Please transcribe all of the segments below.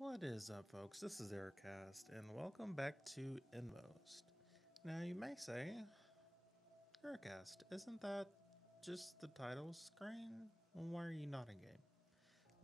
What is up, folks? This is Arikast, and welcome back to Inmost. Now, you may say, Arikast, isn't that just the title screen? Why are you not in game?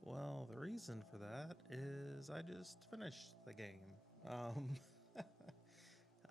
Well, the reason for that is I just finished the game. Um,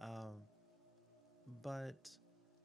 um, but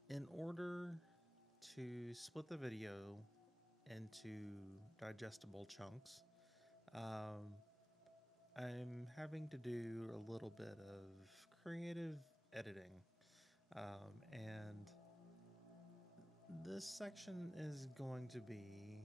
in order to split the video into digestible chunks, um, I'm having to do a little bit of creative editing. Um, and this section is going to be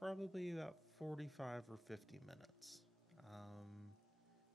probably about 45 or 50 minutes. Um,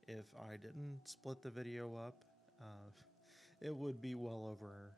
if I didn't split the video up, uh, it would be well over,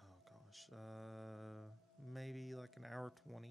oh gosh, uh, maybe like an hour 20,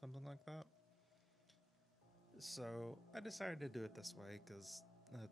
something like that. So I decided to do it this way because it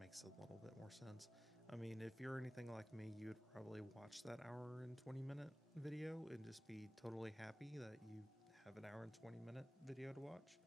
makes a little bit more sense. I mean, if you're anything like me, you would probably watch that hour and 20 minute video and just be totally happy that you have an hour and 20 minute video to watch.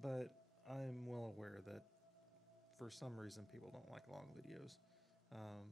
But I'm well aware that for some reason people don't like long videos. Um,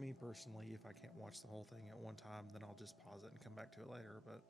me personally, if I can't watch the whole thing at one time, then I'll just pause it and come back to it later. But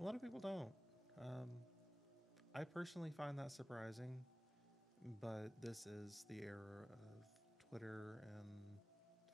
a lot of people don't. Um, I personally find that surprising, but this is the era of Twitter and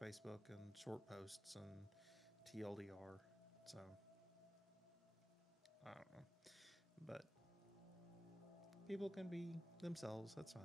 Facebook and short posts and TLDR. So, I don't know. But people can be themselves, that's fine.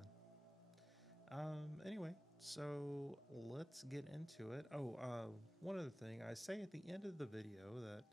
Um, anyway, so let's get into it. Oh, uh, one other thing I say at the end of the video that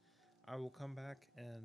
I will come back and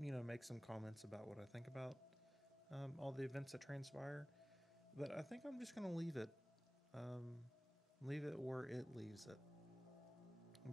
you know, make some comments about what I think about um, all the events that transpire. But I think I'm just going to leave it, um, leave it where it leaves it.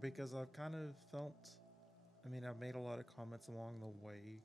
Because I've kind of felt, I mean, I've made a lot of comments along the way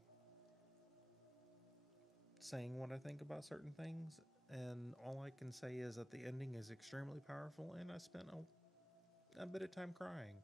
saying what I think about certain things. And all I can say is that the ending is extremely powerful, and I spent a, a bit of time crying.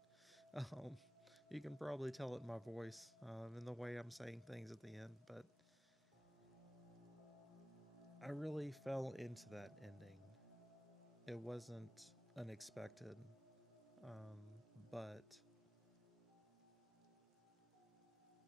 Um, you can probably tell it in my voice um, and the way I'm saying things at the end, but I really fell into that ending. It wasn't unexpected, um, but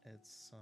it's um,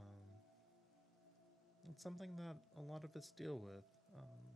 it's something that a lot of us deal with. Um,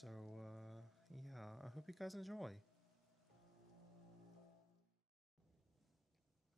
so uh, yeah, I hope you guys enjoy.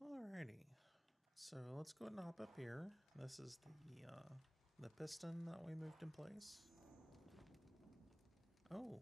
Alrighty, so let's go ahead and hop up here. This is the uh, the piston that we moved in place. Oh,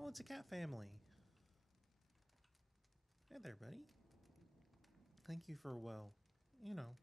oh, it's a cat family. Hey there, buddy. Thank you for well, you know.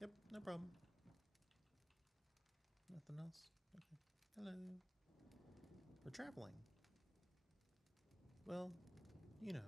Yep, no problem. Nothing else. Okay. Hello. We're traveling. Well, you know.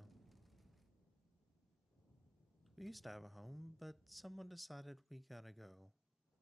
We used to have a home, but someone decided we gotta go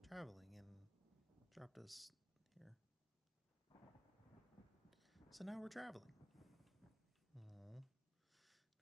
traveling and dropped us here. So now we're traveling. Aww.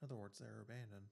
In other words, they're abandoned.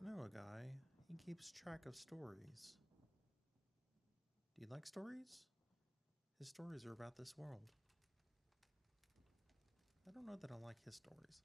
I know a guy. He keeps track of stories. Do you like stories? His stories are about this world. I don't know that I like his stories.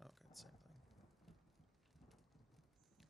Oh, okay, same thing.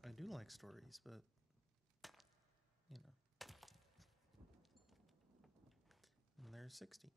I do like stories, but you know. And there's 60.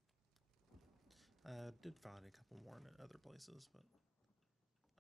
I did find a couple more in other places, but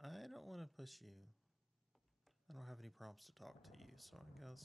I don't want to push you. I don't have any prompts to talk to you, so I guess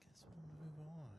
guess we'll move on.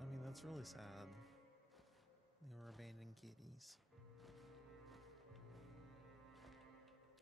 I mean, that's really sad. They were abandoned kitties.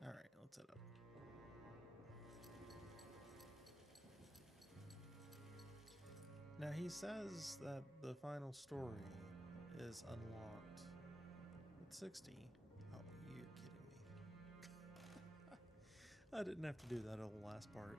Alright, let's head up. Now he says that the final story is unlocked at 60. Oh, you're kidding me. I didn't have to do that on the last part.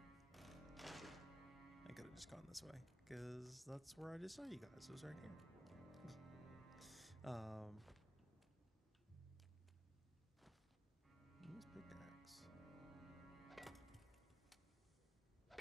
I could have just gone this way, because that's where I just saw you guys. It was right here. um, use pickaxe.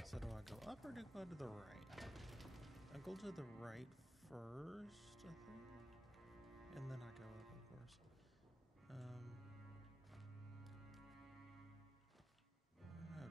So do I go up or do I go to the right? I go to the right first, I think. And then I go up, of course. Um.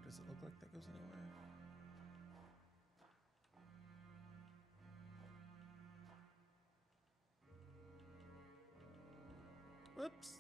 Does it look like that goes anywhere? Whoops.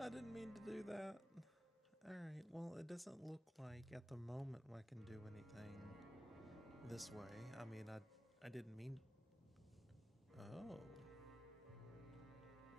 I didn't mean to do that. Alright, well, it doesn't look like at the moment I can do anything this way. I mean, I, I didn't mean. Oh.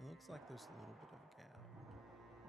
It looks like there's a little bit of a gap.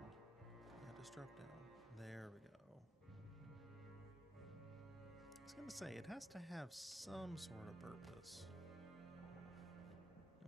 Yeah, just drop down. There we go. I was gonna say, it has to have some sort of purpose.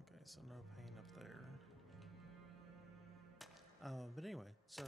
Okay, so no pain up there. Uh, but anyway, so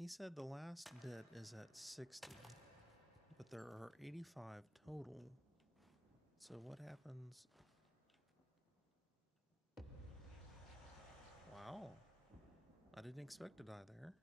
he said the last bit is at 60, but there are 85 total. So what happens? Wow. I didn't expect to die there.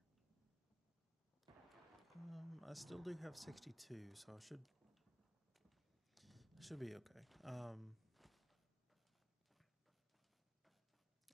Um, I still do have 62, so I should should be okay. Um,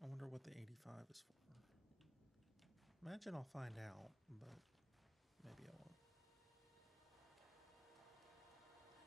I wonder what the 85 is for. Imagine I'll find out, but maybe I won't.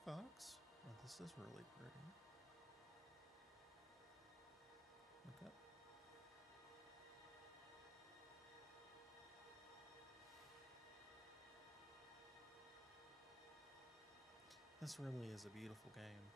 Fox? Oh, this is really pretty. Okay. This really is a beautiful game.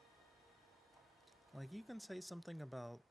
Like, you can say something about.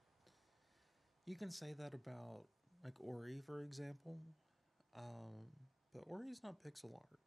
You can say that about, like, Ori, for example. Um, but Ori's not pixel art.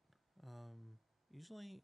Um, usually.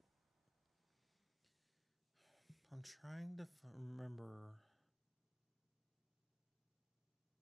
I'm trying to f- remember.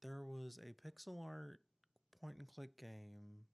There was a pixel art point and click game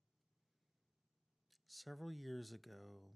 several years ago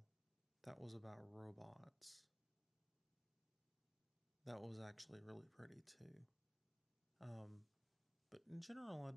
that was about robots. That was actually really pretty too. Um, but in general, I,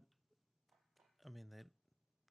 I mean they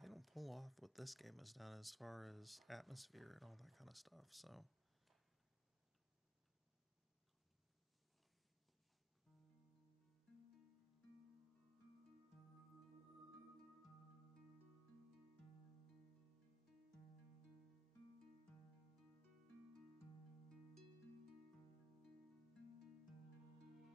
they don't pull off what this game has done as far as atmosphere and all that kind of stuff. So.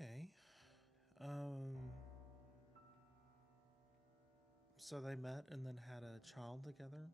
Okay. Um. So they met and then had a child together.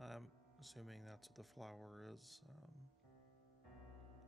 I'm assuming that's what the flower is um,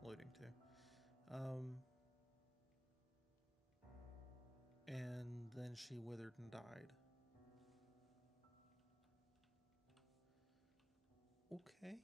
alluding to. Um, and then she withered and died. Okay.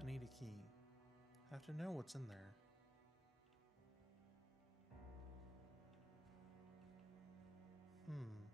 I need a key. I have to know what's in there. Hmm.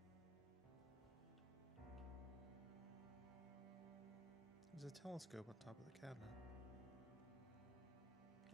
There's a telescope on top of the cabinet.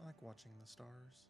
I like watching the stars.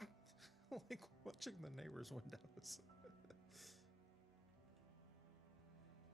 I like watching the neighbors' windows.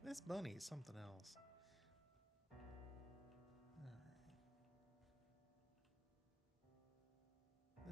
this bunny is something else.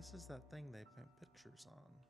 This is that thing they print pictures on.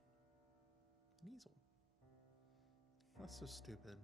Easel. That's so stupid.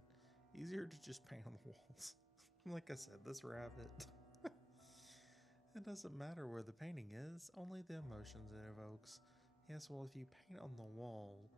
Easier to just paint on the walls. like I said, this rabbit. it doesn't matter where the painting is, only the emotions it evokes. Yes, well, if you paint on the wall,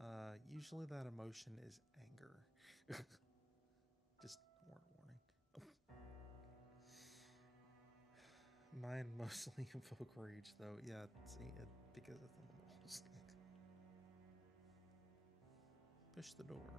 uh, usually that emotion is anger. Just word warning. Mine mostly evoke rage, though. Yeah, see, it, because it's on the walls. Push the door.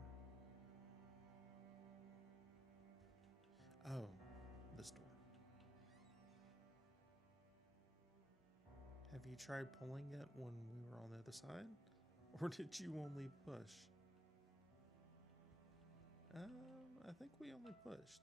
Oh, this door. Have you tried pulling it when we were on the other side? Or did you only push? Um, I think we only pushed.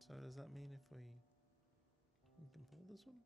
So does that mean if we we can pull this one?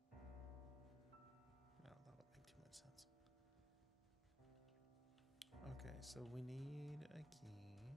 Okay, so we need a key.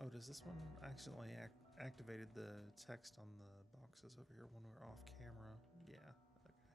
Oh, does this one accidentally act activated the text on the boxes over here when we're off camera? Yeah, okay.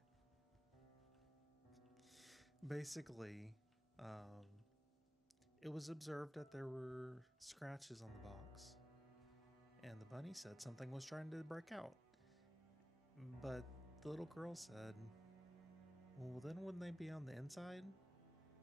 Basically, um, it was observed that there were scratches on the box, and the bunny said something was trying to break out. But the little girl said, Well, then wouldn't they be on the inside?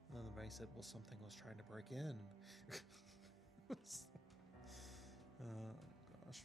And then the bunny said, Well, something was trying to break in. Oh gosh.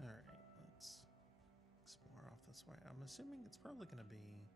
Alright, let's explore off this way. I'm assuming it's probably going to be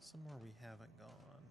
somewhere we haven't gone.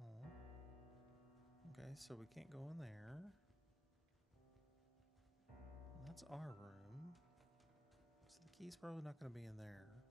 Oh. Okay, so we can't go in there. That's our room. So the key's probably not going to be in there.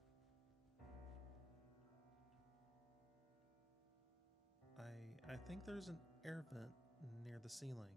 I think there's an air vent near the ceiling.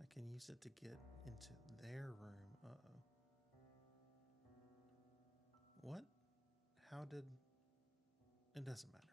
I can use it to get into their room. Uh oh. What? How did. It doesn't matter.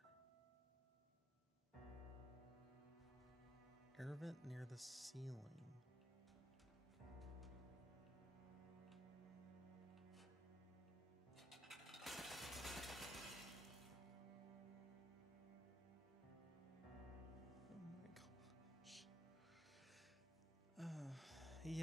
Air vent near the ceiling.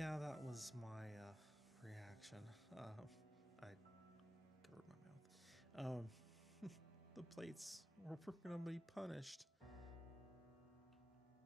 Yeah, that was my uh, reaction. Uh, I covered my mouth. Um, the plates were going to be punished.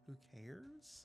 Who cares?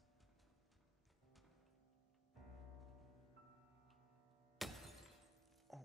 Oh.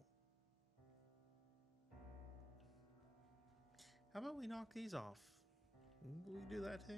How about we knock these off? Will we do that too?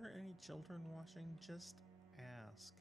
There any children watching? Just ask.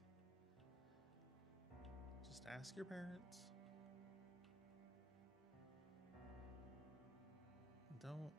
Just ask your parents. Don't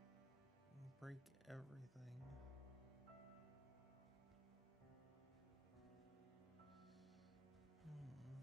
break everything. Hmm.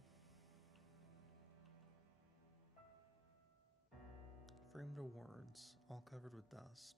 Framed awards, all covered with dust.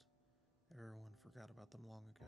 Everyone forgot about them long ago.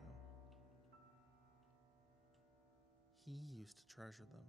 He used to treasure them.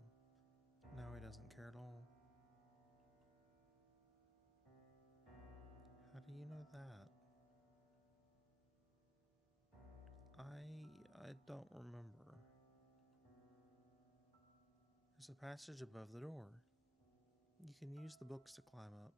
Now he doesn't care at all. How do you know that? I I don't remember. There's a passage above the door. You can use the books to climb up.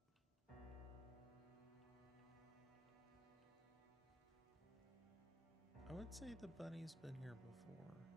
I would say the bunny's been here before.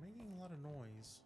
Making a lot of noise.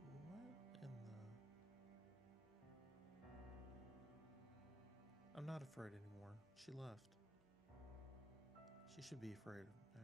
What in the... I'm not afraid anymore. She left. She should be afraid now.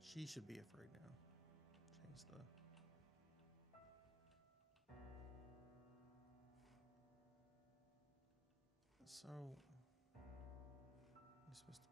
She should be afraid now. Change the... So, you're supposed to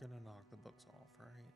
gonna knock the books off, right?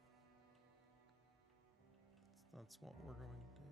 That's, that's what we're going to do.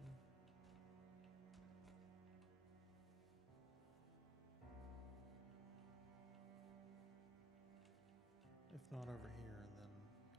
If not over here, then.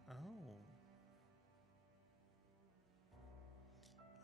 Oh.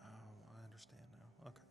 Oh, I understand now. Okay.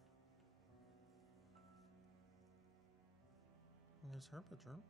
There's her bedroom.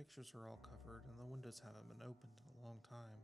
Pictures are all covered, and the windows haven't been opened in a long time.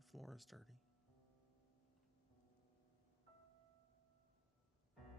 The floor is dirty.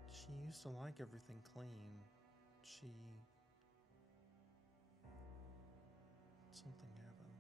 She used to like everything clean. She. Something happened.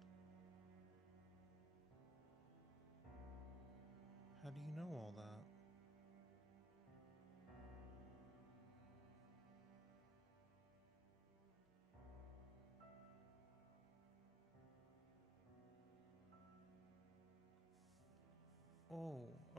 How do you know all that?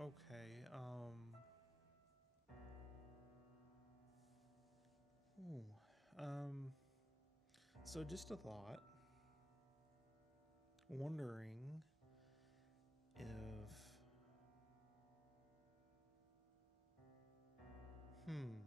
Okay. Um. Ooh. Um. So just a thought. Wondering if. Hmm.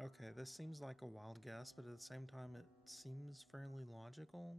Okay, this seems like a wild guess, but at the same time, it seems fairly logical.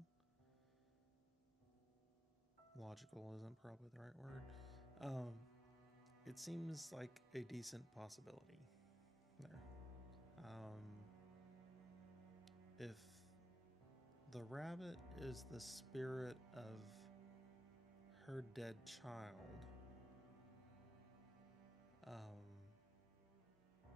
Logical isn't probably the right word. Um, it seems like a decent possibility there. Um, if the rabbit is the spirit of her dead child, um,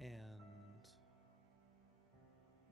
and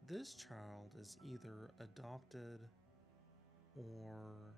this child is either adopted or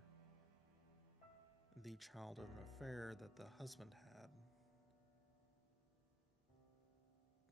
the child of an affair that the husband had.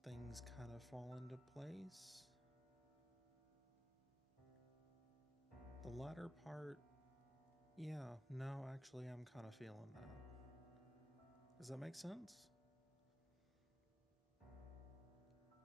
Things kind of fall into place. The latter part, yeah, no, actually, I'm kind of feeling that. Does that make sense?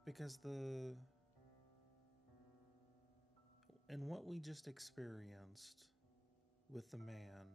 Because the. And what we just experienced with the man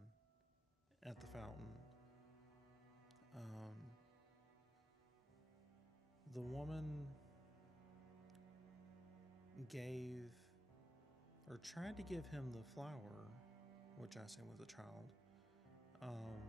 at the fountain, um, the woman gave or tried to give him the flower, which I assume was a child. Um,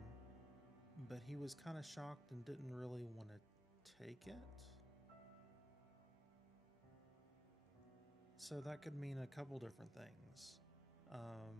but he was kind of shocked and didn't really want to take it. So that could mean a couple different things. Um,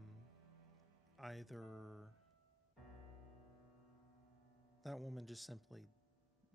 either that woman just simply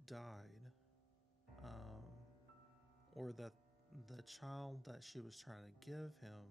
died, um, or that the child that she was trying to give him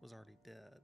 was already dead.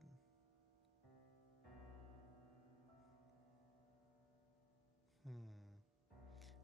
Hmm.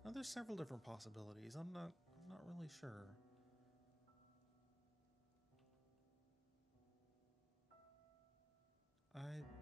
Now, there's several different possibilities. I'm not. I'm not really sure. I I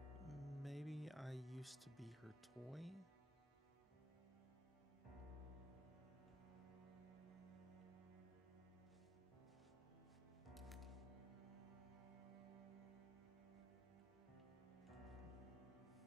used to be her toy.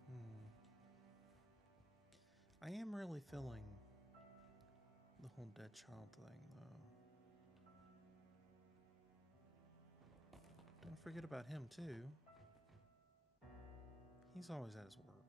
Hmm. I am really feeling the whole dead child thing, though. Don't forget about him, too. He's always at his work.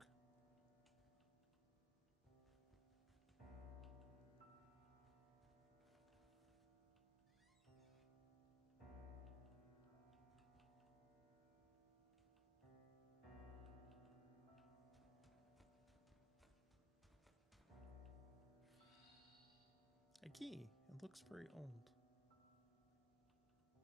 Key. It looks very old.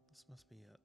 This must be it.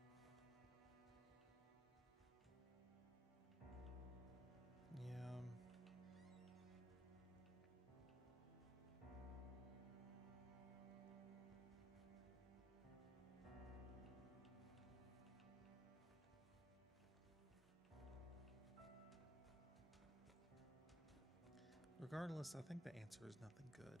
Regardless, I think the answer is nothing good.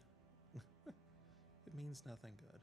it means nothing good.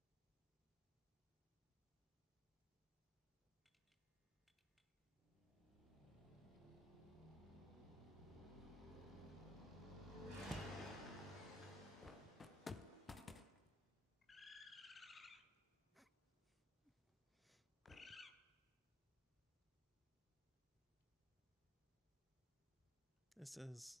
This is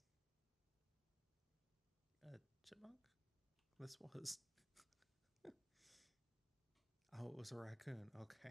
a chipmunk? This was. oh, it was a raccoon. Okay.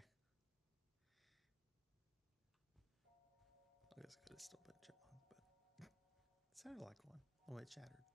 I guess it could have still been chipmunk, but it sounded like one. Way it chattered.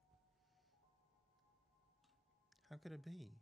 How could it be?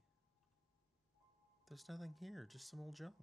There's nothing here, just some old junk.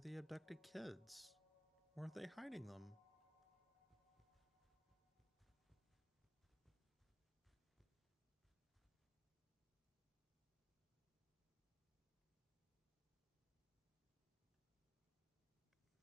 Are the abducted kids? Where are they hiding them?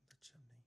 The chimney.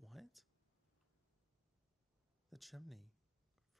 What? The chimney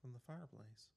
from the fireplace.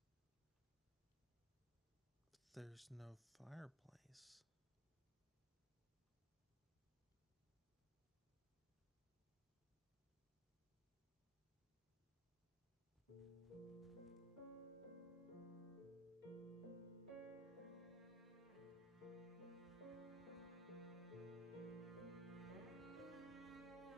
There's no fireplace.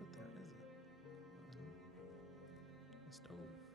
But there isn't. A stove.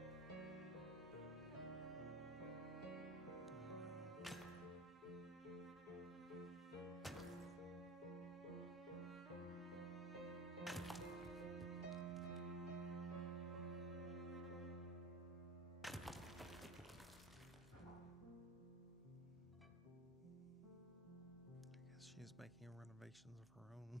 She's making renovations of her own.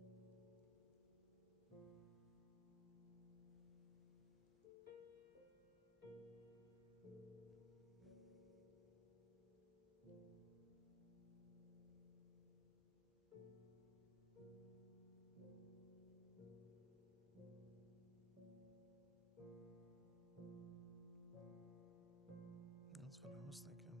That's what I was thinking.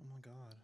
Oh my god.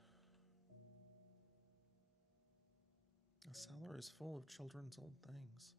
The cellar is full of children's old things.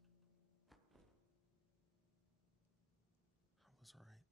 I was right.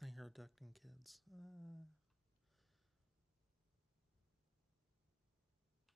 They are abducting kids. Uh,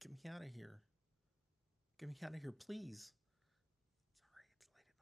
get me out of here. Get me out of here, please. Sorry, it's late at night.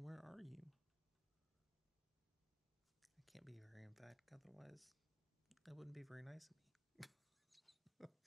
Where are you? I can't be very emphatic, otherwise, that wouldn't be very nice of me.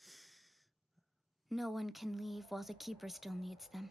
No one can leave while the Keeper still needs them.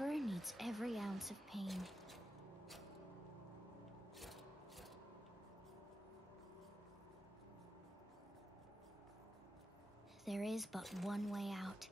Needs every ounce of pain. There is but one way out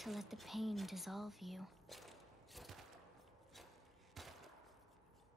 to let the pain dissolve you.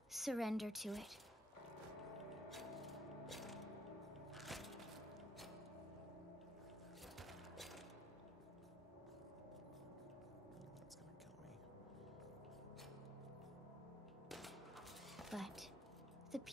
Surrender to it.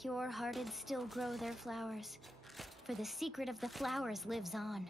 The pure hearted still grow their flowers, for the secret of the flowers lives on.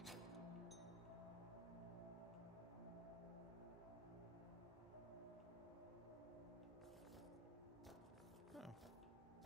Oh.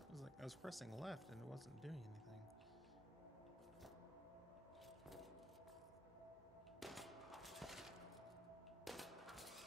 It was like I was pressing left and it wasn't doing anything.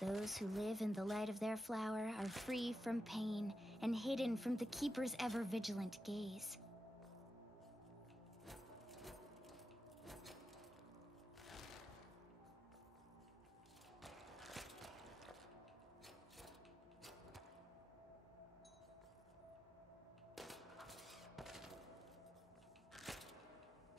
Those who live in the light of their flower are free from pain and hidden from the Keeper's ever vigilant gaze.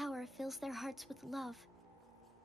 Flower fills their hearts with love,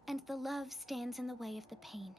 and the love stands in the way of the pain.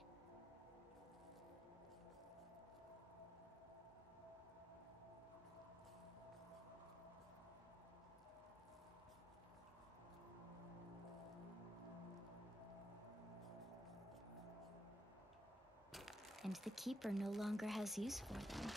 And the Keeper no longer has use for them.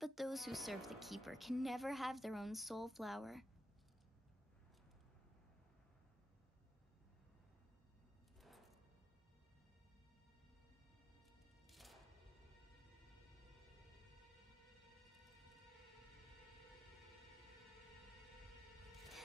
But those who serve the Keeper can never have their own soul flower.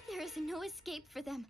There is no escape for them,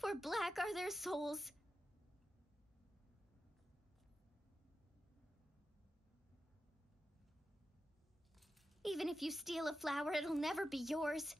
for black are their souls. Even if you steal a flower, it'll never be yours.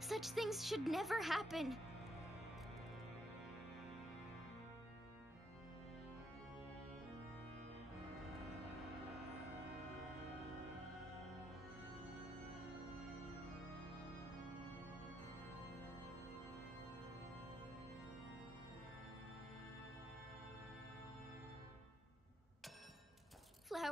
Such things should never happen.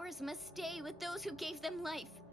Flowers must stay with those who gave them life.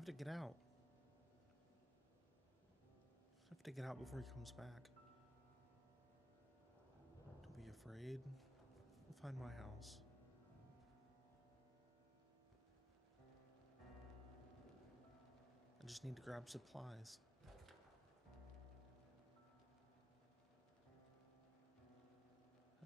Have to get out. I have to get out before he comes back. Don't be afraid. We'll find my house. I just need to grab supplies.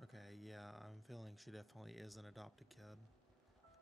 Okay, yeah, I'm feeling she definitely is an adopted kid.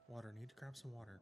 Water, need to grab some water.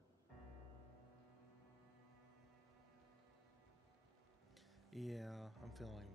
Yeah, I'm feeling,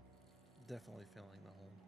definitely feeling the whole.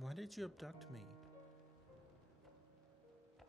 Why did you abduct me?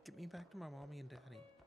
Get me back to my mommy and daddy.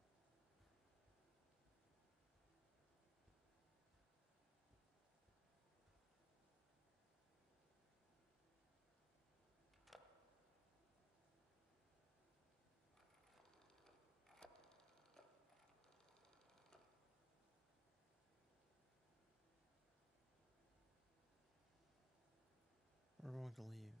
Wanted to leave.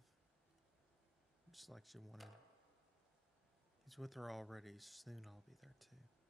Just like she wanted. He's with her already. Soon I'll be there too.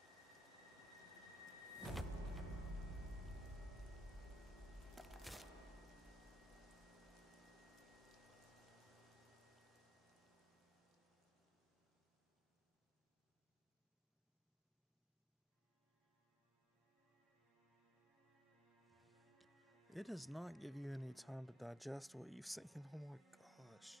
It does not give you any time to digest what you've seen. Oh my gosh.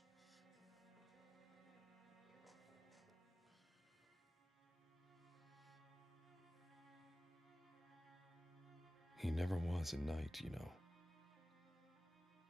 He never was a knight, you know.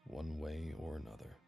One way or another,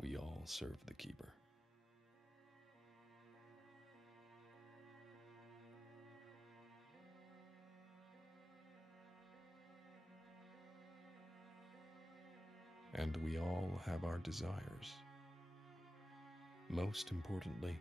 we all serve the Keeper. And we all have our desires. Most importantly,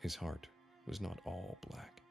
his heart was not all black.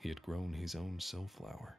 He had grown his own soulflower.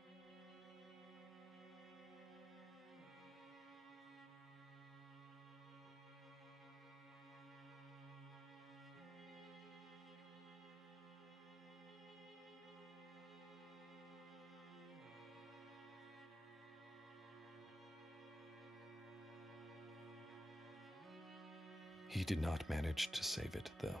He did not manage to save it, though.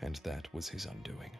And that was his undoing.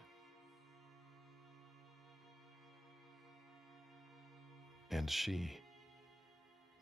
And she,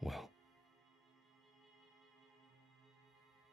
well,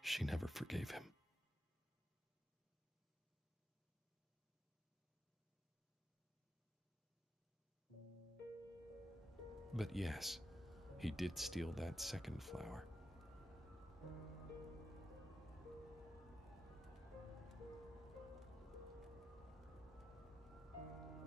she never forgave him. But yes, he did steal that second flower.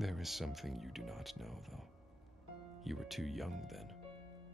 There is something you do not know, though. You were too young then,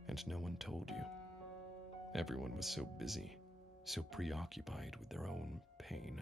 and no one told you. Everyone was so busy, so preoccupied with their own pain.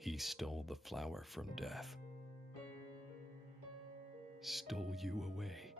He stole the flower from death, stole you away.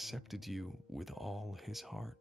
Accepted you with all his heart.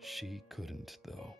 She couldn't, though.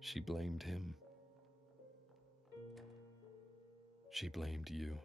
She blamed him. She blamed you.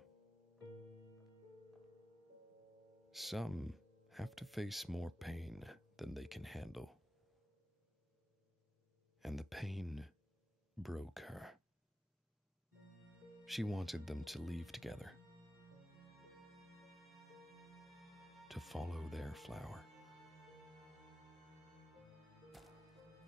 Some have to face more pain than they can handle. And the pain broke her. She wanted them to leave together, to follow their flower.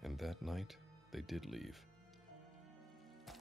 And that night, they did leave.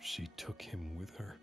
She took him with her.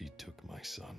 She took my son.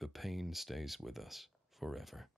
The pain stays with us forever.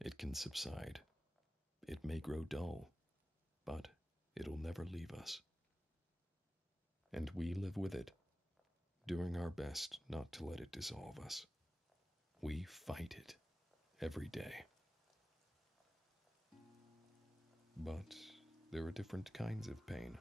It can subside. It may grow dull, but it'll never leave us. And we live with it, doing our best not to let it dissolve us. We fight it every day. But there are different kinds of pain.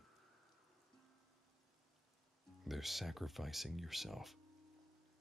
There's sacrificing yourself.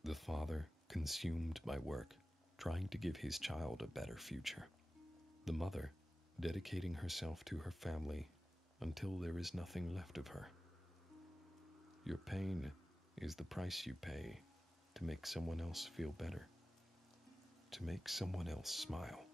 The father consumed by work, trying to give his child a better future. The mother dedicating herself to her family until there is nothing left of her. Your pain is the price you pay to make someone else feel better, to make someone else smile,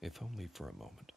if only for a moment.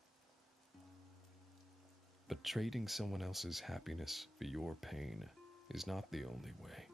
But trading someone else's happiness for your pain is not the only way.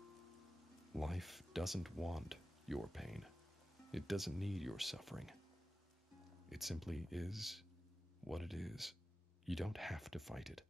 Life doesn't want your pain. It doesn't need your suffering. It simply is what it is. You don't have to fight it.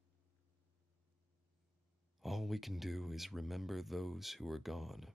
All we can do is remember those who are gone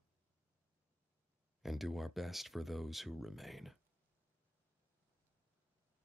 and do our best for those who remain.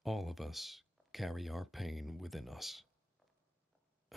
All of us carry our pain within us.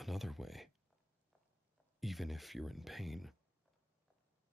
Another way, even if you're in pain,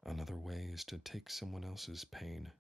another way is to take someone else's pain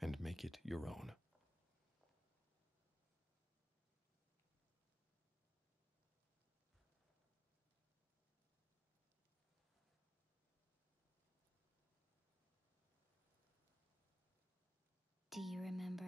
and make it your own. Do you remember?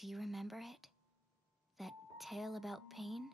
Do you remember it? That tale about pain?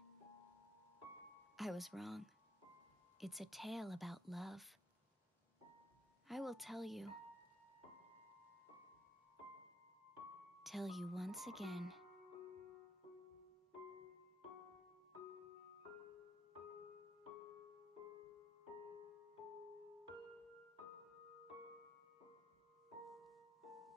I was wrong. It's a tale about love. I will tell you. Tell you once again.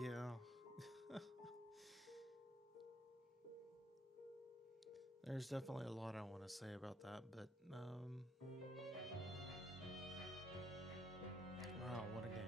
Yeah. There's definitely a lot I want to say about that, but um Wow, what a game.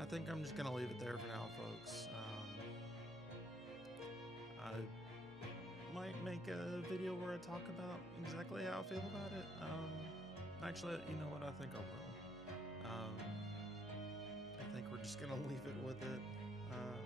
I think I'm just gonna leave it there for now, folks. Um, I might make a video where I talk about exactly how I feel about it. Um, actually, you know what? I think I will. Just gonna leave it with it, um,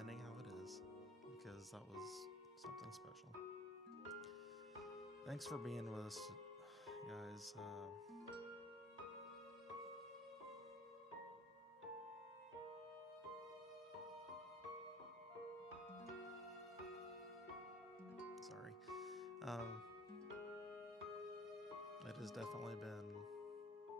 ending how it is, because that was something special. Thanks for being with us, guys. Uh,